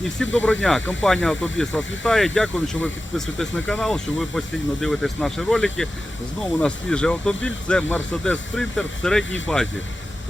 І всім доброго дня! Компанія Автобіс вас вітає. Дякую, що ви підписуєтесь на канал, що ви постійно дивитесь наші ролики. Знову у нас свіжий автомобіль. Це Mercedes Sprinter в середній базі.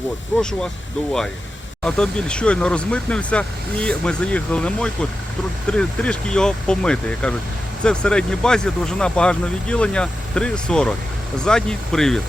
От, прошу вас до уваги. Автомобіль щойно розмитнився і ми заїхали на мойку трішки його помити. Як кажуть, це в середній базі, довжина багажного відділення 3,40. Задній привід.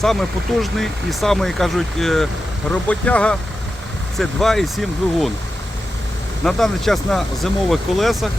Саме потужний і саме, кажуть, е, роботяга це 2,7 двигун. На даний час на зимових колесах.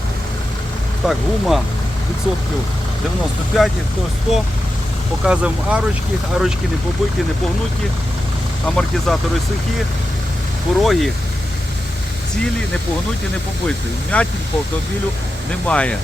Так, гума відсотків 95, хто 100. Показуємо арочки. Арочки не побиті, не погнуті. Амортизатори сухі, пороги цілі, не погнуті, не побиті. Вмятін по автомобілю немає.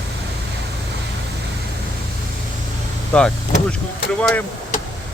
Так, ручку відкриваємо.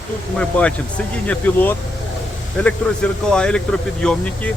Тут ми бачимо сидіння пілот, електрозеркала, електропідйомники,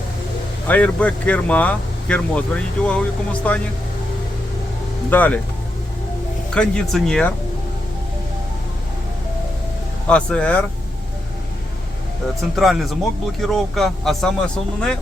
аербек керма, кермо, зверніть увагу в якому стані. Далі. Кондиціонер, АСР, центральний замок блокировка, а саме основне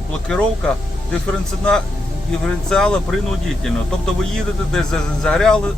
диференціна- диференціала принудительно. Тобто ви їдете, десь загряли,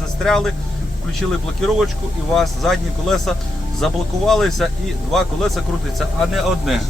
застряли, включили блокировочку і у вас задні колеса заблокувалися і два колеса крутиться, а не одне.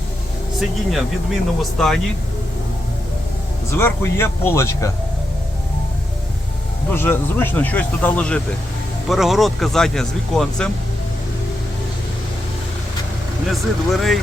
Сидіння в відмінному стані. Зверху є полочка. Дуже зручно щось туди ложити. Перегородка задня з віконцем. Низи дверей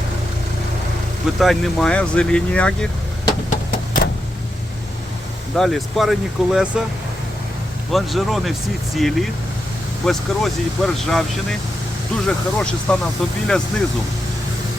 питань немає, взагалі ніяких. Далі спарені колеса, лонжерони всі цілі, без корозії, без. Дуже хороший стан автомобіля знизу.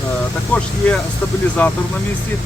Е, Також є стабілізатор на місці.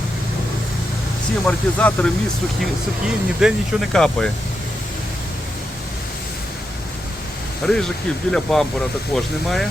Всі амортизатори міст сухі, сухі, ніде нічого не капає. Рижиків біля бампера також немає.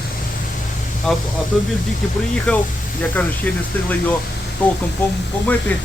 Автомобіль тільки приїхав, я кажу, ще не встигли його толком помити.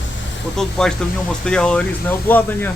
Отут, бачите, в ньому стояло різне обладнання.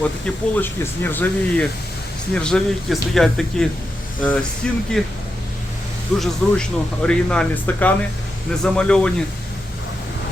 Ось такі полочки з нержавійки стоять такі е, стінки. Дуже зручно, оригінальні стакани, не замальовані.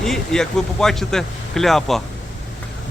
І, як ви побачите, кляпа.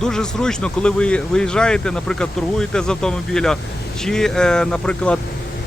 Дуже зручно, коли ви виїжджаєте, наприклад, торгуєте з автомобіля, чи, е, наприклад,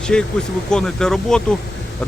ще якусь виконуєте роботу,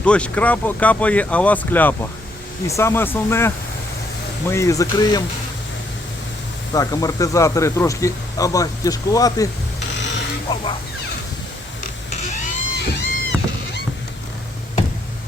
дощ капає, а у вас кляпа. І саме основне, ми її закриємо. Так, амортизатори трошки аба тяжкувати. Опа.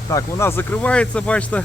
Так, вона закривається, бачите.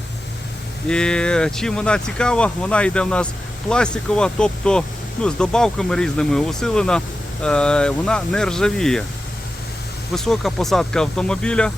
І чим вона цікава, вона йде в нас пластикова, тобто ну, з добавками різними усилена, е, вона не ржавіє. Висока посадка автомобіля.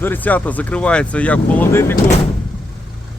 Дверцята закриваються як в холодильнику,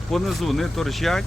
понизу не торчать.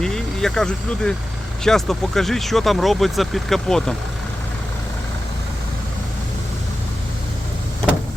І, як кажуть люди, часто покажіть, що там робиться під капотом.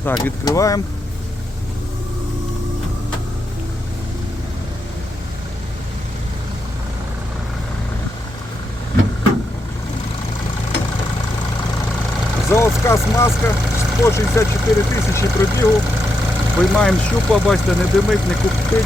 Так, відкриваємо. Заводська смазка 164 тисячі пробігу. Виймаємо щупа, бачите, не димить, не куптить.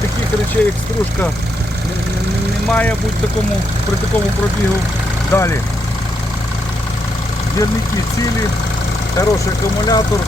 Таких речей, як стружка, не, не- не має бути такому, при такому пробігу. Далі. Двірники цілі, хороший акумулятор.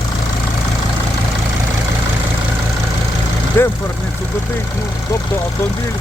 Демпфер не цупитий, ну, тобто автомобіль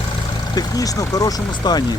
технічно в хорошому стані.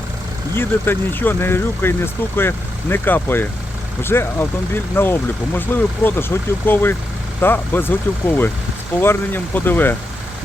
Їдете, нічого не рюкає, не стукає, не капає. Вже автомобіль на обліку. Можливий продаж готівковий та безготівковий з поверненням ПДВ.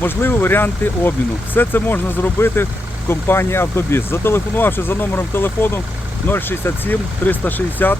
Можливі варіанти обміну. Все це можна зробити в компанії Автобіс. Зателефонувавши за номером телефону 067 360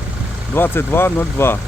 2202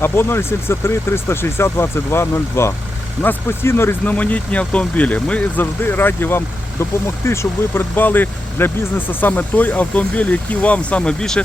або 073 360 2202. У нас постійно різноманітні автомобілі. Ми завжди раді вам допомогти, щоб ви придбали для бізнесу саме той автомобіль, який вам саме більше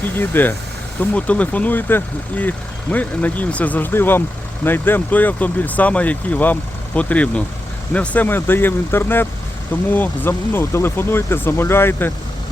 підійде. Тому телефонуйте і ми надіємося завжди вам знайдемо той автомобіль саме, який вам потрібно. Не все ми даємо інтернет, тому ну, телефонуйте, замовляйте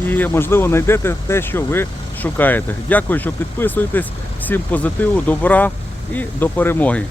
і можливо знайдете те, що ви шукаєте. Дякую, що підписуєтесь. Всім позитиву, добра і до перемоги.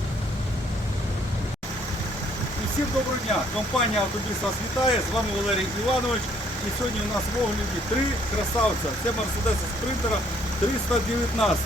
Доброго дня! Компанія Автобіс вітає. З вами Валерій Іванович. І сьогодні у нас в огляді три красавця. Це Mercedes Sprinter 319.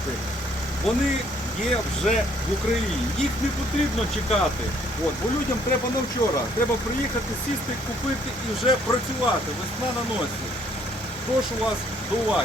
Вони є вже в Україні. Їх не потрібно чекати. От, бо людям треба на вчора. Треба приїхати, сісти, купити і вже працювати. Весна на носі. Прошу вас до.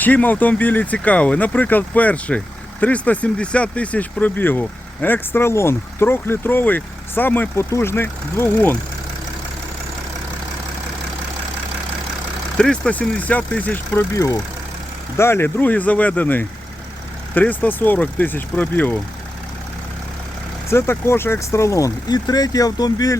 Чим автомобілі цікаві? Наприклад, перший 370 тисяч пробігу. Екстралон, трьохлітровий, самий потужний двигун. 370 тисяч пробігу. Далі, другий заведений. 340 тисяч пробігу. Це також екстралон. І третій автомобіль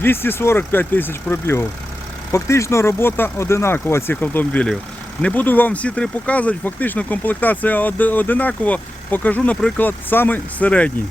245 тисяч пробігу. Фактично робота одинакова цих автомобілів. Не буду вам всі три показувати, фактично комплектація одинакова. Покажу, наприклад, самий середній.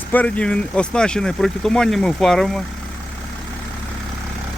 Спереді він оснащений протитуманними фарами.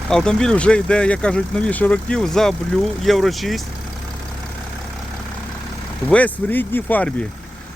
Автомобіль вже йде, як кажуть, новіший років за блю Євро 6. Весь в рідній фарбі.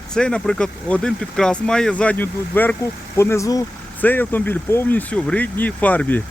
Цей, наприклад, один підкрас має задню дверку понизу. Цей автомобіль повністю в рідній фарбі.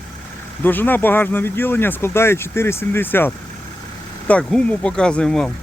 Довжина багажного відділення складає 4,70. Так, гуму показуємо вам.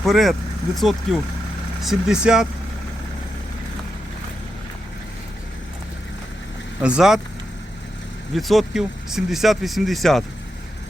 Вперед відсотків 70. Зад відсотків 70-80.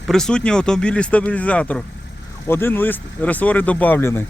Присутній автомобілі стабілізатор. Один лист ресори додавлений.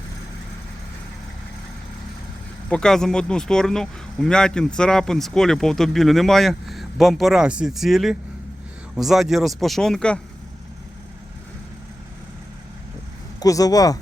Показуємо одну сторону. Умятин, царапин, сколів по автомобілю немає. Бампера всі цілі. Ззаді розпашонка. Кузова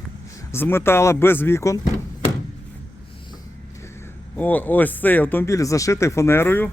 з метала без вікон. О, ось цей автомобіль зашитий фанерою.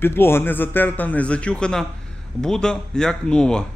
Підлога не затерта, не зачухана. Буде як нова.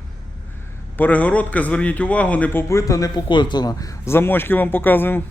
Перегородка, зверніть увагу, не побита, не покоцана. Замочки вам показуємо.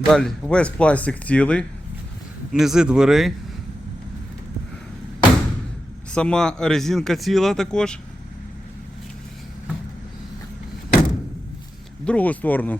Далі весь пластик цілий, низи дверей. Сама резинка ціла також. Другу сторону.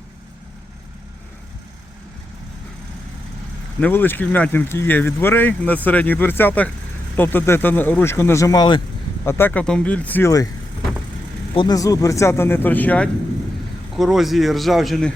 Невеличкі вмятинки є від дверей на середніх дверцятах, тобто де то ручку нажимали, а так автомобіль цілий. Понизу дверцята не торчать, корозії ржавчини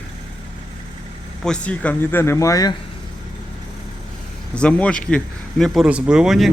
по стійкам ніде немає. Замочки не порозбивані.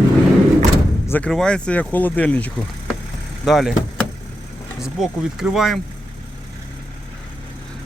Закривається як холодильничку. Далі. Збоку відкриваємо.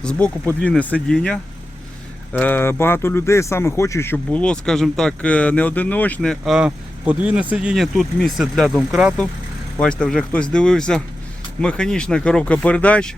Збоку подвійне сидіння. Е, Багато людей саме хочуть, щоб було, скажімо так, е, не одиночне, а подвійне сидіння. Тут місце для домкрату. Бачите, вже хтось дивився. Механічна коробка передач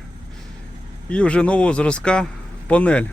і вже нового зразка панель.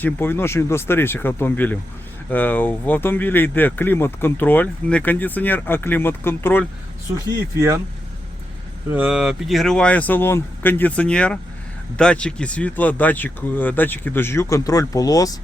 Чим по відношенню до старіших автомобілів. Е, В автомобілі йде клімат-контроль, не кондиціонер, а клімат-контроль, сухий фен, підігріває салон, кондиціонер, датчики світла, датчик, е, датчики дождю, контроль полос,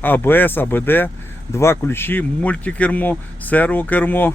АБС, АБД, два ключі, мультикермо, сервокермо,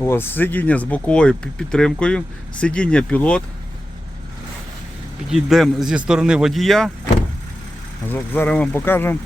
Ось, сидіння з боковою підтримкою, сидіння пілот. Підійдемо зі сторони водія. Зараз вам покажемо,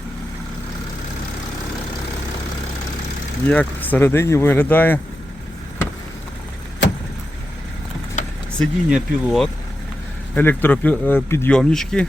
як всередині виглядає сидіння пілот, електропідйомнички.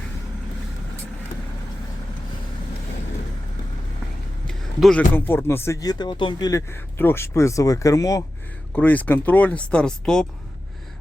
Дуже комфортно сидіти в автомобілі, трьохшписове кермо, круїз-контроль, старт-стоп,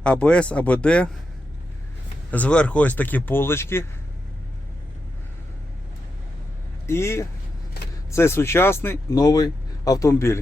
АБС, АБД. Зверху ось такі полочки. І це сучасний новий автомобіль.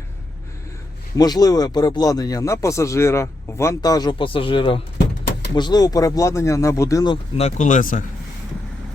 Можливе переобладнання на пасажира, вантажу пасажира, можливе переобладнання на будинок на колесах.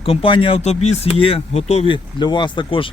Компанія Автобіс є готові для вас також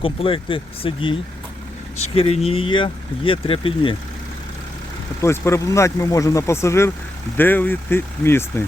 комплекти сидінь. Шкіряні є, є тряпіні. Тобто переобладнати ми можемо на пасажир 9 місний.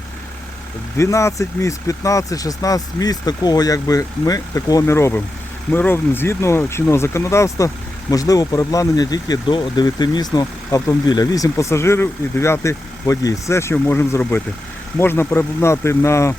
12 місць, 15, 16 місць, такого якби ми такого не робимо. Ми робимо згідно чинного законодавства, можливо переобладнання тільки до 9-місного автомобіля. 8 пасажирів і 9 водій. Все, що можемо зробити. Можна переобладнати на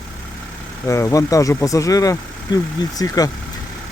е, вантажу пасажира піввідсіка.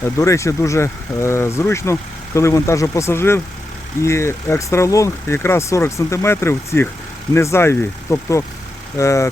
Е, До речі, дуже е, зручно, коли вантажопасажир і екстралонг якраз 40 см цих не зайві. Тобто,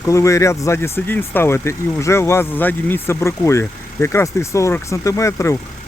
коли ви ряд ззаді сидінь ставите і вже у вас ззаді місця бракує. Якраз тих 40 см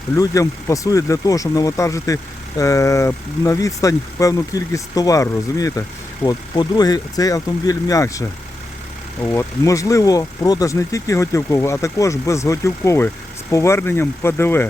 людям пасує для того, щоб навантажити е, на відстань певну кількість товару, розумієте? От. По-друге, цей автомобіль м'якше. От. Можливо, продаж не тільки готівковий, а також безготівковий з поверненням ПДВ.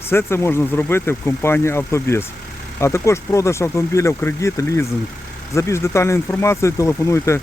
Все це можна зробити в компанії Автобіс. А також продаж автомобіля в кредит, лізинг. За більш детальною інформацією телефонуйте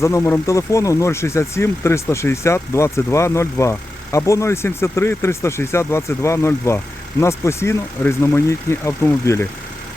за номером телефону 067 360 2202 або 073 360 2202. У нас постійно різноманітні автомобілі.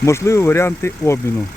Можливі варіанти обміну.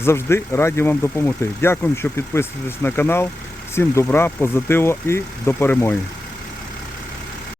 Завжди раді вам допомогти. Дякую, що підписуєтесь на канал. Всім добра, позитиву і до перемоги.